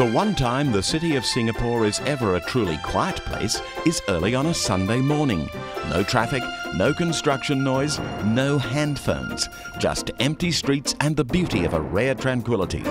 The one time the city of Singapore is ever a truly quiet place is early on a Sunday morning. No traffic, no construction noise, no handphones, just empty streets and the beauty of a rare tranquility.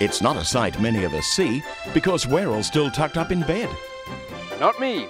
It's not a sight many of us see because we're all still tucked up in bed. Not me.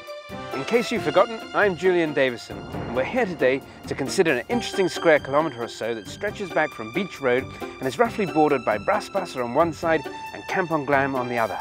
In case you've forgotten, I'm Julian Davison, and we're here today to consider an interesting square kilometre or so that stretches back from Beach Road and is roughly bordered by Bras Basah on one side and Kampong Glam on the other.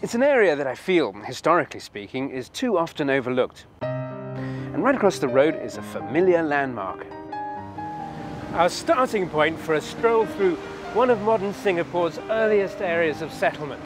It's an area that I feel, historically speaking, is too often overlooked. And right across the road is a familiar landmark. Our starting point for a stroll through one of modern Singapore's earliest areas of settlement.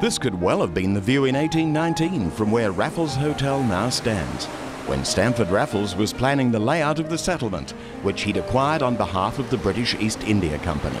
This could well have been the view in 1819 from where Raffles Hotel now stands, when Stamford Raffles was planning the layout of the settlement, which he'd acquired on behalf of the British East India Company.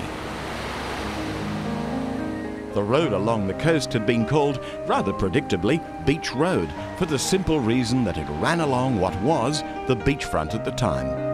The road along the coast had been called, rather predictably, Beach Road, for the simple reason that it ran along what was the beachfront at the time.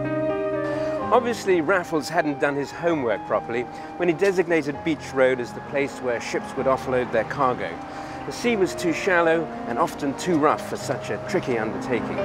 Obviously, Raffles hadn't done his homework properly when he designated Beach Road as the place where ships would offload their cargo. The sea was too shallow and often too rough for such a tricky undertaking.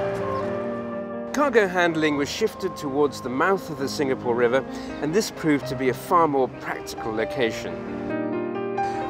Cargo handling was shifted towards the mouth of the Singapore River, and this proved to be a far more practical location.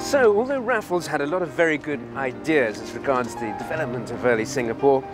So, although Raffles had a lot of very good ideas as regards the development of early Singapore,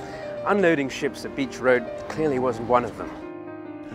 unloading ships at Beach Road clearly wasn't one of them.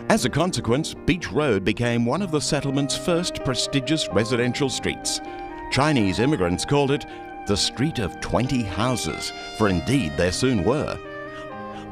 As a consequence, Beach Road became one of the settlement's first prestigious residential streets. Chinese immigrants called it the Street of 20 Houses, for indeed there soon were.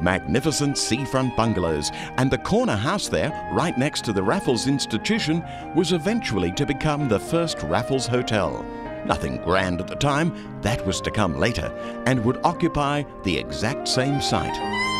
Magnificent seafront bungalows, and the corner house there, right next to the Raffles Institution, was eventually to become the first Raffles Hotel. Nothing grand at the time, that was to come later, and would occupy the exact same site.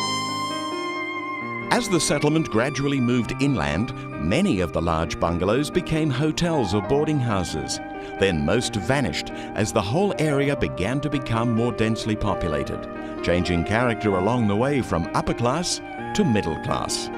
As the settlement gradually moved inland, many of the large bungalows became hotels or boarding houses. Then most vanished as the whole area began to become more densely populated, changing character along the way from upper class to middle class.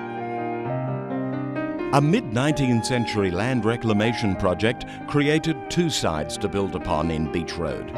A mid 19th century land reclamation project created two sides to build upon in Beach Road,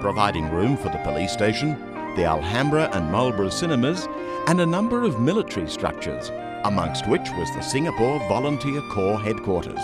providing room for the police station, the Alhambra and Marlborough cinemas, and a number of military structures, amongst which was the Singapore Volunteer Corps headquarters.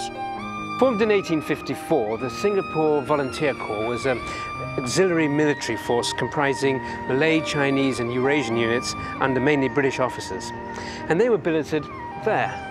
Formed in 1854, the Singapore Volunteer Corps was an auxiliary military force comprising Malay, Chinese and Eurasian units under mainly British officers. And they were billeted there.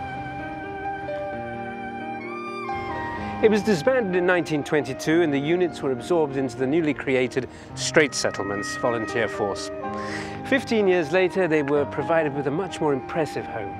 It was disbanded in 1922 and the units were absorbed into the newly created Straits Settlements Volunteer Force. Fifteen years later, they were provided with a much more impressive home.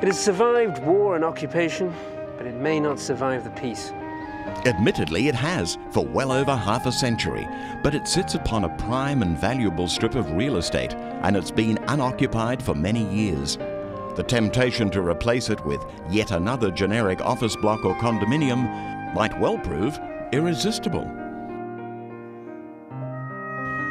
It has survived war and occupation, but it may not survive the peace. Admittedly, it has, for well over half a century, but it sits upon a prime and valuable strip of real estate, and it's been unoccupied for many years. The temptation to replace it with yet another generic office block or condominium might well prove irresistible.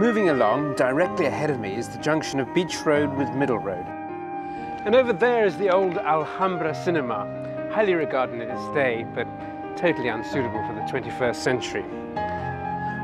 Moving along, directly ahead of me is the junction of Beach Road with Middle Road. And over there is the old Alhambra Cinema, highly regarded in its day, but totally unsuitable for the 21st century.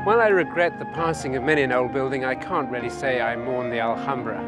While I regret the passing of many an old building, I can't really say I mourn the Alhambra.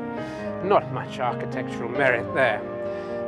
Not much architectural merit there.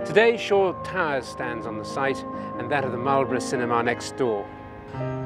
Today, Shaw Towers stands on the site, and that of the Marlborough Cinema next door.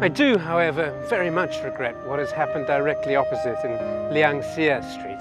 I do, however, very much regret what has happened directly opposite in Liang Seah Street.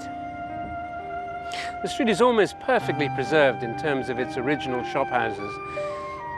The street is almost perfectly preserved in terms of its original shophouses,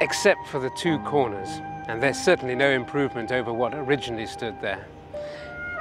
except for the two corners, and there's certainly no improvement over what originally stood there.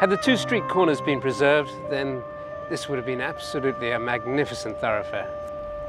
Had the two street corners been preserved, then this would have been absolutely a magnificent thoroughfare.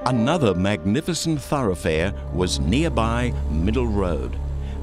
Another magnificent thoroughfare was nearby Middle Road.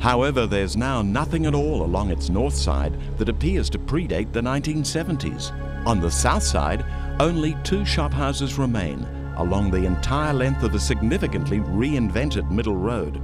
However, there's now nothing at all along its north side that appears to predate the 1970s. On the south side, only two shophouses remain along the entire length of the significantly reinvented Middle Road.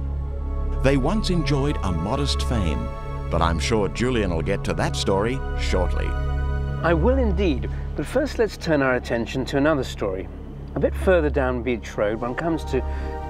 They once enjoyed a modest fame, but I'm sure Julian will get to that story shortly. I will indeed, but first let's turn our attention to another story. A bit further down Beach Road, one comes to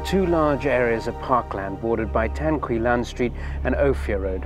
two large areas of parkland bordered by Tan Quee Lan Street and Ophir Road.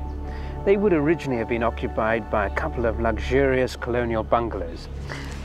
They would originally have been occupied by a couple of luxurious colonial bungalows.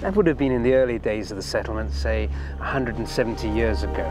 That would have been in the early days of the settlement, say 170 years ago.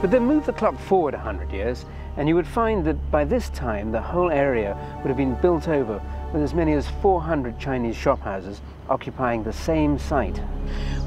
But then move the clock forward 100 years, and you would find that by this time the whole area would have been built over with as many as 400 Chinese shophouses occupying the same site.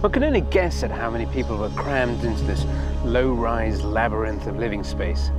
One can only guess at how many people were crammed into this low-rise labyrinth of living space.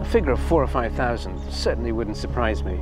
A figure of four or 5,000 certainly wouldn't surprise me.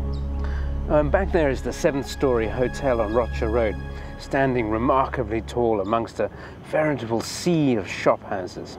Um, back there is the seventh-story hotel on Rochor Road, standing remarkably tall amongst a veritable sea of shop houses.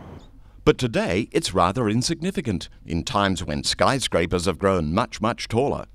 But today it's rather insignificant in times when skyscrapers have grown much, much taller.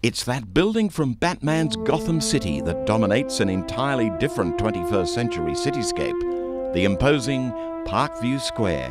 It's that building from Batman's Gotham City that dominates an entirely different 21st century cityscape, the imposing Parkview Square.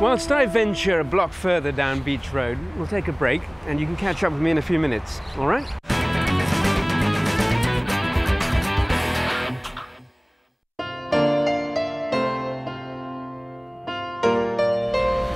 Whilst I venture a block further down Beach Road, we'll take a break and you can catch up with me in a few minutes, all right?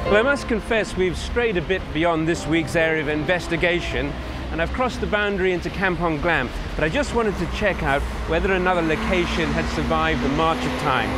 Well, I must confess we've strayed a bit beyond this week's area of investigation and I've crossed the boundary into Kampong Glam, but I just wanted to check out whether another location had survived the march of time.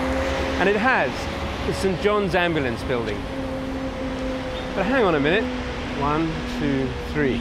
And it has, the St. John's Ambulance Building. But hang on a minute. One, two, three.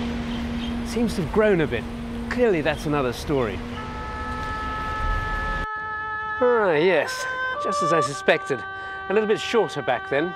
Seems to have grown a bit. Clearly that's another story. Ah, yes, just as I suspected. A little bit shorter back then,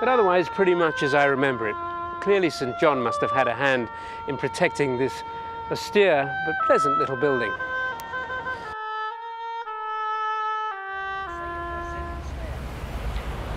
but otherwise pretty much as I remember it. Clearly St. John must have had a hand in protecting this austere but pleasant little building.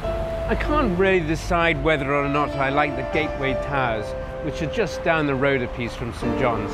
I can't really decide whether or not I like the Gateway Towers, which are just down the road a piece from St John's.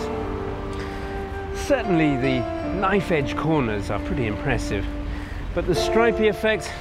Certainly the knife-edge corners are pretty impressive, but the stripy effect,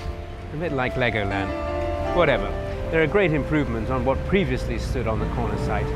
a bit like Legoland. Whatever, they're a great improvement on what previously stood on the corner site.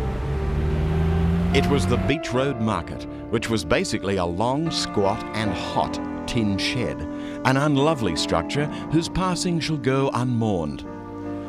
It was the Beach Road Market, which was basically a long, squat and hot tin shed, an unlovely structure whose passing shall go unmourned.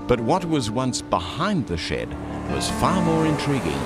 But what was once behind the shed was far more intriguing.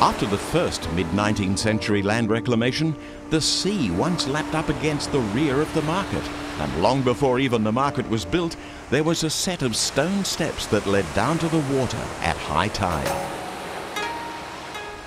After the first mid-19th century land reclamation, the sea once lapped up against the rear of the market, and long before even the market was built, there was a set of stone steps that led down to the water at high tide.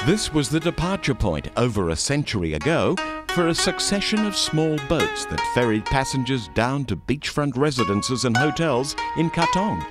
This was the departure point over a century ago for a succession of small boats that ferried passengers down to beachfront residences and hotels in Katong.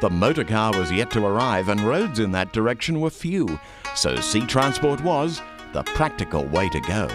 The motorcar was yet to arrive and roads in that direction were few, so sea transport was the practical way to go.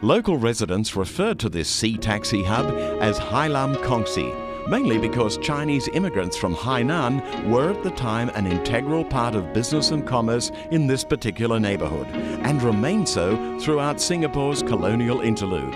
Local residents referred to this sea taxi hub as Hailam Kongsi, mainly because Chinese immigrants from Hainan were at the time an integral part of business and commerce in this particular neighborhood, and remain so throughout Singapore's colonial interlude.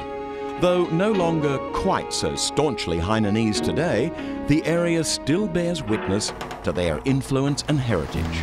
Though no longer quite so staunchly Hainanese today, the area still bears witness to their influence and heritage.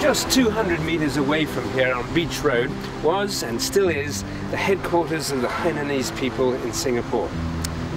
Just 200 meters away from here on Beach Road was and still is the headquarters of the Hainanese people in Singapore.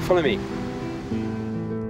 Follow me.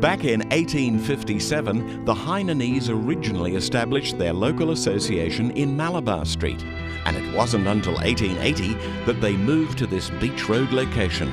Back in 1857, the Hainanese originally established their local association in Malabar Street, and it wasn't until 1880 that they moved to this Beach Road location.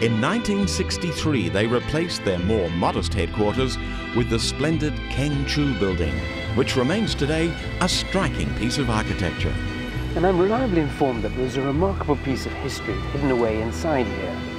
In 1963, they replaced their more modest headquarters with the splendid Kheng Chiu building, which remains today a striking piece of architecture. And I'm reliably informed that there's a remarkable piece of history hidden away inside here.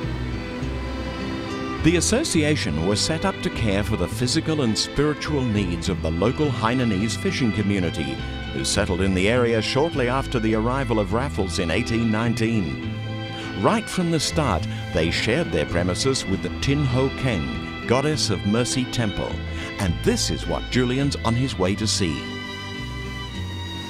The association was set up to care for the physical and spiritual needs of the local Hainanese fishing community, who settled in the area shortly after the arrival of Raffles in 1819. Right from the start, they shared their premises with the Tin Ho Keng, goddess of Mercy Temple, and this is what Julian's on his way to see.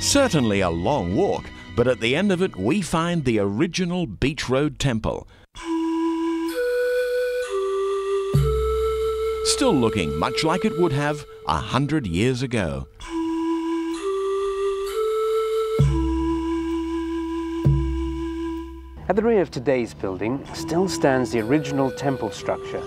Certainly a long walk, but at the end of it we find the original Beach Road Temple, still looking much like it would have a hundred years ago. At the rear of today's building still stands the original temple structure,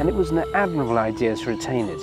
and it was an admirable idea to retain it.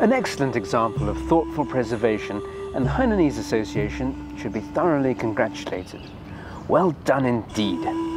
An excellent example of thoughtful preservation and the Hainanese Association should be thoroughly congratulated. Well done indeed.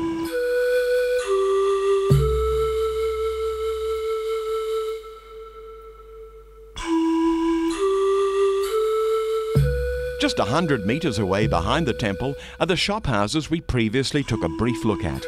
Just a hundred metres away behind the temple are the shop houses we previously took a brief look at.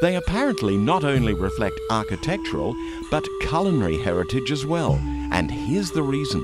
They apparently not only reflect architectural, but culinary heritage as well. And here's the reason.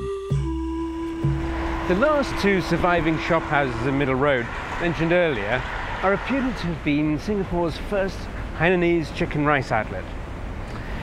The last two surviving shop houses in Middle Road, mentioned earlier, are reputed to have been Singapore's first Hainanese chicken rice outlet.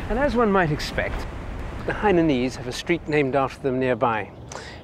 And as one might expect, the Hainanese have a street named after them nearby.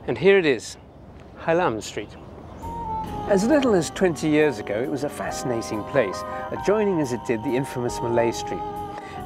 And here it is, Hylam Street. As little as 20 years ago, it was a fascinating place, adjoining as it did the infamous Malay Street.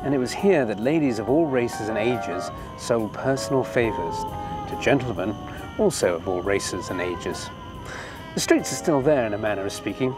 And it was here that ladies of all races and ages sold personal favours to gentlemen also of all races and ages. The streets are still there in a manner of speaking,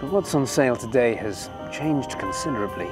but what's on sale today has changed considerably.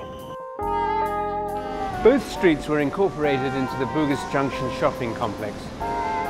Both streets were incorporated into the Bugis Junction shopping complex,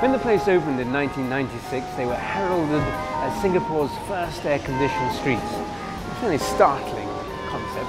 when the place opened in 1996, they were heralded as Singapore's first air-conditioned streets. A fairly startling concept,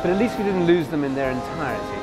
but at least we didn't lose them in their entirety.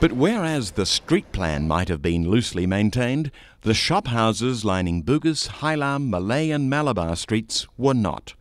But whereas the street plan might have been loosely maintained, the shop houses lining Bugis, Hailam, Malay and Malabar streets were not.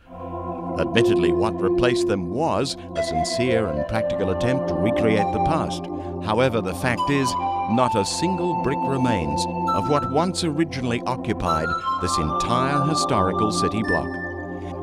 Admittedly, what replaced them was a sincere and practical attempt to recreate the past. However, the fact is, not a single brick remains of what once originally occupied this entire historical city block.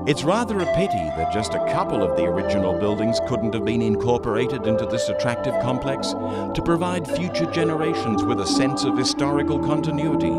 It's rather a pity that just a couple of the original buildings couldn't have been incorporated into this attractive complex to provide future generations with a sense of historical continuity.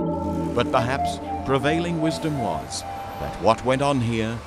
But perhaps prevailing wisdom was that what went on here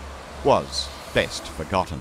was best forgotten.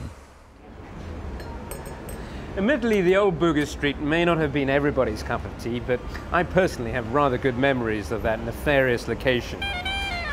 Admittedly, the old Bugis Street may not have been everybody's cup of tea, but I personally have rather good memories of that nefarious location.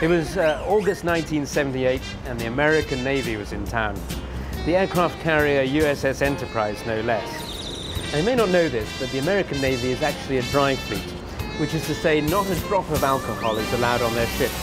It was uh, August 1978 and the American Navy was in town. The aircraft carrier USS Enterprise, no less. And you may not know this, but the American Navy is actually a dry fleet, which is to say not a drop of alcohol is allowed on their ships.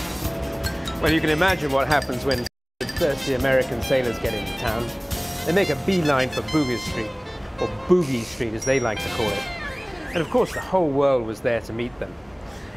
Well, you can imagine what happens when thirsty American sailors get into town. They make a beeline for Bugis Street, or Boogie Street as they like to call it. And of course the whole world was there to meet them.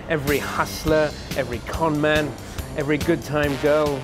Every hustler, every conman, every good time girl,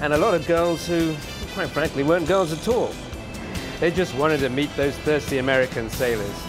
and a lot of girls who, quite frankly, weren't girls at all. They just wanted to meet those thirsty American sailors.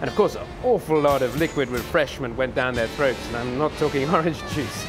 And of course, an awful lot of liquid refreshment went down their throats, and I'm not talking orange juice.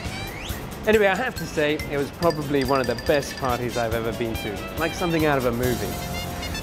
Anyway, I have to say, it was probably one of the best parties I've ever been to, like something out of a movie.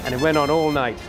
And it went on all night,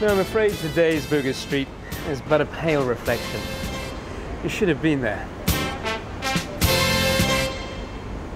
no, I'm afraid today's Bugis Street is but a pale reflection. You should have been there.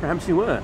Perhaps you were.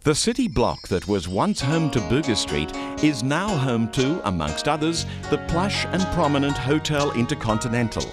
The city block that was once home to Bugis Street is now home to, amongst others, the plush and prominent Hotel Intercontinental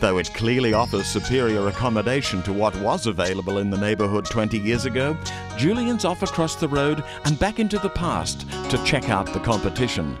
though it clearly offers superior accommodation to what was available in the neighbourhood 20 years ago, Julian's off across the road and back into the past to check out the competition.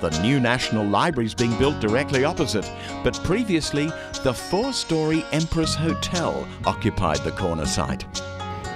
The new National Library is being built directly opposite, but previously the four-storey Empress Hotel occupied the corner site.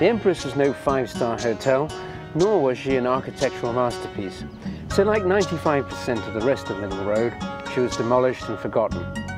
The Empress was no five-star hotel, nor was she an architectural masterpiece. So like 95% of the rest of Middle Road, she was demolished and forgotten.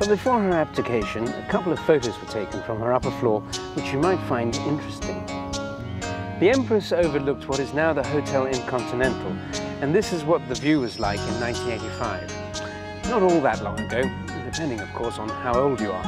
But before her abdication, a couple of photos were taken from her upper floor, which you might find interesting. The Empress overlooked what is now the Hotel Intercontinental, and this is what the view was like in 1985. Not all that long ago, depending of course on how old you are.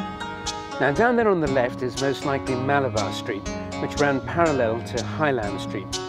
Now down there on the left is most likely Malabar Street, which ran parallel to Hylam Street.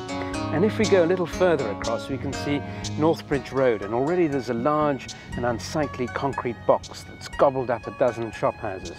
And if we go a little further across, we can see Northbridge Road, and already there's a large and unsightly concrete box that's gobbled up a dozen shop houses.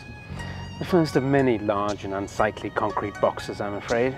The first of many large and unsightly concrete boxes, I'm afraid.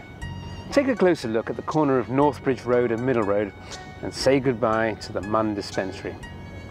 Take a closer look at the corner of Northbridge Road and Middle Road and say goodbye to the Mun Dispensary.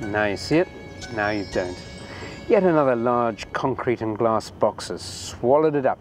Now you see it, now you don't. Yet another large concrete and glass box has swallowed it up.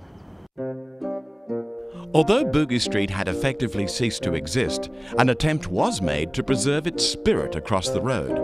Although Bugis Street had effectively ceased to exist, an attempt was made to preserve its spirit across the road.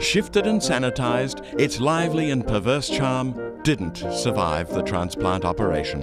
Shifted and sanitized, its lively and perverse charm didn't survive the transplant operation.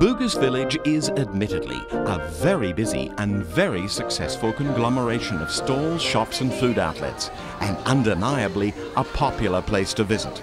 Bugis Village is admittedly a very busy and very successful conglomeration of stalls, shops and food outlets, and undeniably a popular place to visit.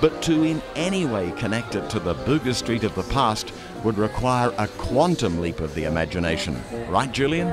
But to in any way connect it to the Bugis Street of the past would require a quantum leap of the imagination. Right, Julian?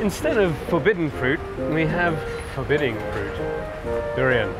Instead of forbidden fruit, we have forbidding fruit. Durian.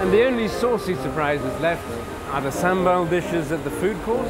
And the only saucy surprises left are the sambal dishes at the food court.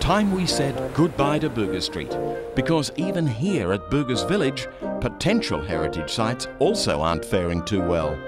Time we said goodbye to Bugis Street, because even here at Bugis Village, potential heritage sites also aren't faring too well.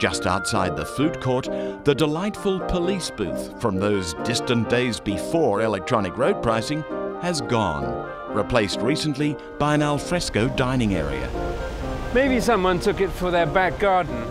Just outside the food court, the delightful police booth from those distant days before electronic road pricing has gone, replaced recently by an alfresco dining area. Maybe someone took it for their back garden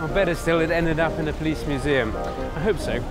or better still, it ended up in a police museum. I hope so.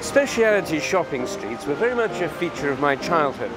Speciality shopping streets were very much a feature of my childhood.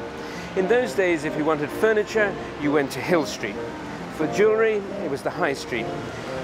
In those days, if you wanted furniture, you went to Hill Street. For jewellery, it was the High Street.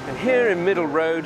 And here in Middle Road,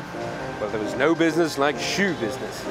well, there was no business like shoe business.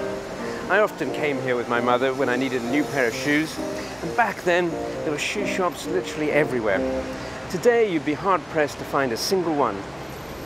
I often came here with my mother when I needed a new pair of shoes, and back then, there were shoe shops literally everywhere. Today, you'd be hard-pressed to find a single one.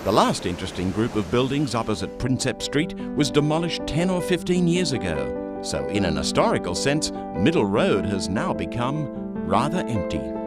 The last interesting group of buildings opposite Prinsep Street was demolished 10 or 15 years ago. So in an historical sense, Middle Road has now become rather empty.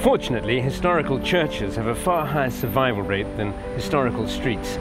Fortunately, historical churches have a far higher survival rate than historical streets.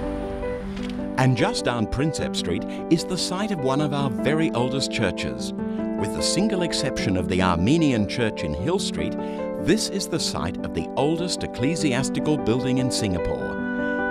And just down Prinsep Street is the site of one of our very oldest churches. With the single exception of the Armenian church in Hill Street, this is the site of the oldest ecclesiastical building in Singapore.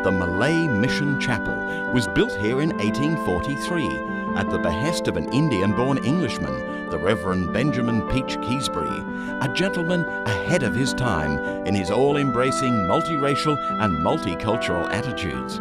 The Malay Mission Chapel was built here in 1843 at the behest of an Indian-born Englishman, the Reverend Benjamin Peach Keasberry, a gentleman ahead of his time in his all-embracing multiracial and multicultural attitudes.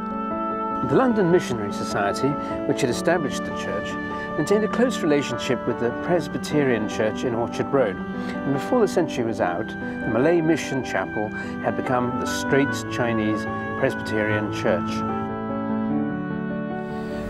The London Missionary Society, which had established the church, maintained a close relationship with the Presbyterian Church in Orchard Road. And before the century was out, the Malay Mission Chapel had become the Straits Chinese Presbyterian Church.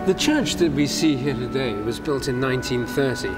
The church that we see here today was built in 1930,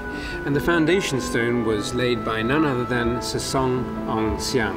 and the foundation stone was laid by none other than Sir Song Ong Siang.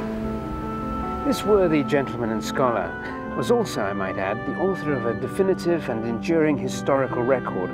This worthy gentleman and scholar was also, I might add, the author of a definitive and enduring historical record,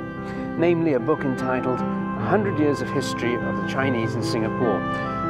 namely a book entitled 100 Years of History of the Chinese in Singapore,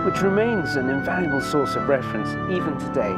which remains an invaluable source of reference even today.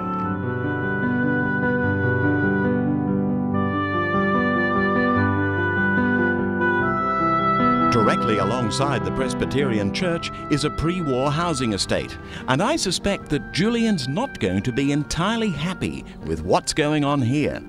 Directly alongside the Presbyterian Church is a pre-war housing estate, and I suspect that Julian's not going to be entirely happy with what's going on here.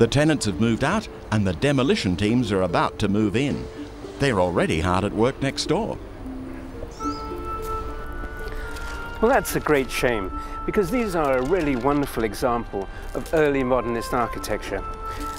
The tenants have moved out and the demolition teams are about to move in. They're already hard at work next door. Well, that's a great shame because these are a really wonderful example of early modernist architecture.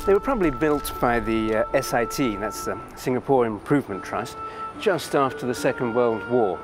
They were probably built by the uh, SIT, that's the Singapore Improvement Trust, just after the Second World War.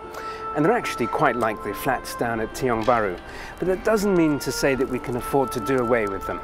And they're actually quite like the flats down at Tiong Bahru. But that doesn't mean to say that we can afford to do away with them.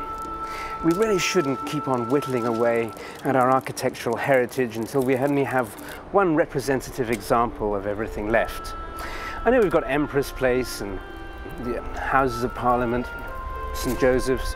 We really shouldn't keep on whittling away at our architectural heritage until we only have one representative example of everything left. I know we've got Empress Place and the Houses of Parliament, St Joseph's,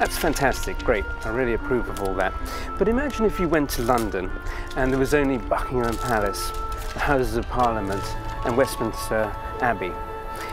that's fantastic, great. I really approve of all that. But imagine if you went to London and there was only Buckingham Palace, the Houses of Parliament and Westminster Abbey.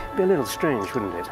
It'd be a little strange, wouldn't it?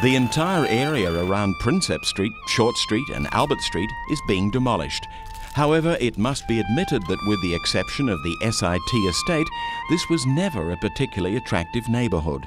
The entire area around Prinsep Street, Short Street and Albert Street is being demolished. However, it must be admitted that with the exception of the SIT estate, this was never a particularly attractive neighbourhood.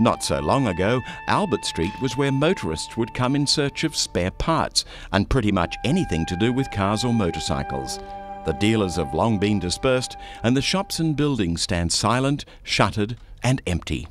Not so long ago, Albert Street was where motorists would come in search of spare parts and pretty much anything to do with cars or motorcycles. The dealers have long been dispersed, and the shops and buildings stand silent, shuttered, and empty.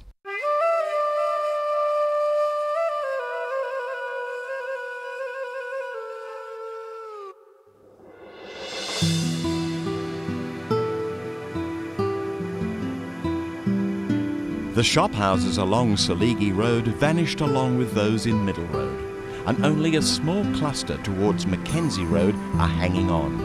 The shop houses along Selegie Road vanished along with those in Middle Road, and only a small cluster towards Mackenzie Road are hanging on.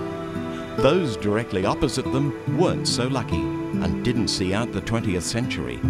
Those directly opposite them weren't so lucky and didn't see out the 20th century.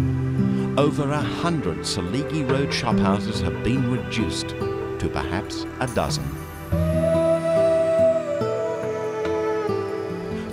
Over a hundred Selegie Road shop houses have been reduced to perhaps a dozen.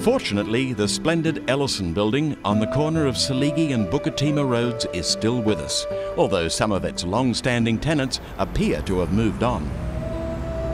Fortunately, the splendid Ellison building on the corner of Selegie and Bukit Timah Roads is still with us, although some of its long-standing tenants appear to have moved on.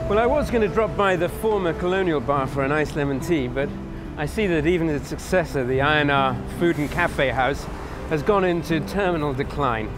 Well, I was going to drop by the former colonial bar for an nice lemon tea, but I see that even its successor, the INR Food and Cafe House, has gone into terminal decline.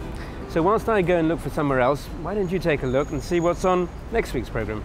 So whilst I go and look for somewhere else, why don't you take a look and see what's on next week's programme?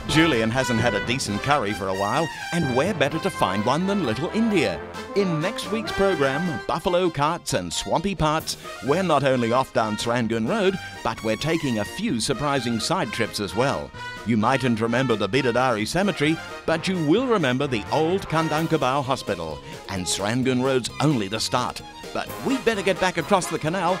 Julian hasn't had a decent curry for a while, and where better to find one than Little India? In next week's programme, Buffalo Carts and Swampy Parts, we're not only off down Serangoon Road, but we're taking a few surprising side trips as well. You mightn't remember the Bidadari Cemetery, but you will remember the old Kandang Kerbau Hospital, and Serangoon Road's only the start. But we'd better get back across the canal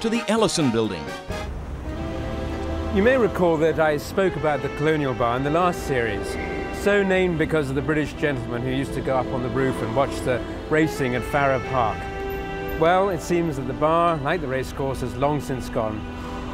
to the Ellison building. You may recall that I spoke about the Colonial Bar in the last series, so named because of the British gentleman who used to go up on the roof and watch the racing at Farrer Park. Well, it seems that the bar, like the racecourse, has long since gone.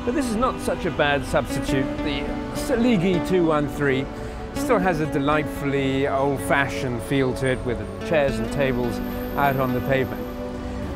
But this is not such a bad substitute. The Selegie 213 still has a delightfully old-fashioned feel to it with chairs and tables out on the pavement,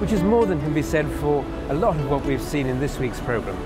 which is more than can be said for a lot of what we've seen in this week's programme.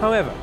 However,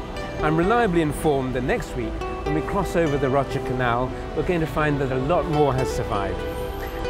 I'm reliably informed that next week, when we cross over the Rochor Canal, we're going to find that a lot more has survived.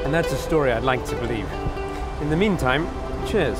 And that's a story I'd like to believe. In the meantime, cheers.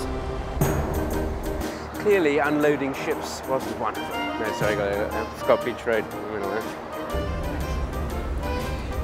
Clearly, unloading ships wasn't one of them. No, sorry, I got uh, Scott Beach Road in the middle there.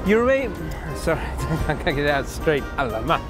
You're Sorry, I can't get it out straight. Alama.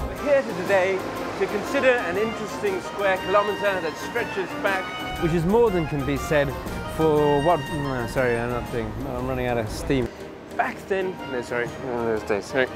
We're here today to consider an interesting square kilometre that stretches back, which is more than can be said for what, no, sorry, I'm not doing, I'm running out of steam. Back then, no, sorry, no, those days, sorry.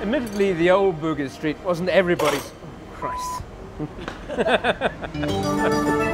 Admittedly, the old Bugis Street wasn't everybody's, oh, Christ.